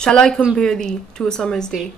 Shall I compare thee to a summer's day?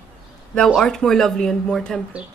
Thou art more lovely and more temperate.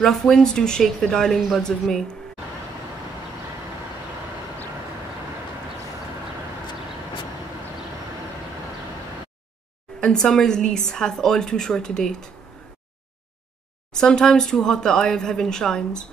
Rough winds do shake the darling buds of May. And summer's lease hath all too short a date. Sometimes too hot the eye of heaven shines,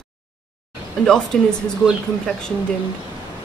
and often is his gold complexion dimmed,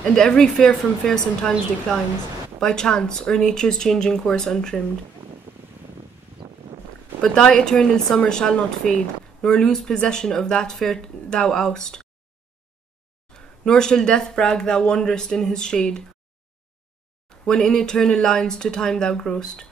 and every fair from fair sometimes declines, by chance or nature's changing course untrimmed. But thy eternal summer shall not fade, nor lose possession of that fair thou oust. Nor shall death brag thou wanderest in his shade, when in eternal lines to time thou growst.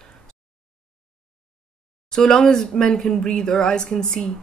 So long as men can breathe or eyes can see,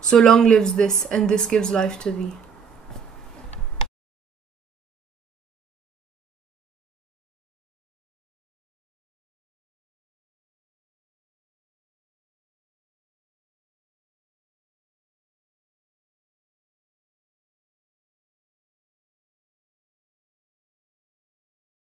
so long lives this, and this gives life to thee.